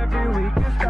every week.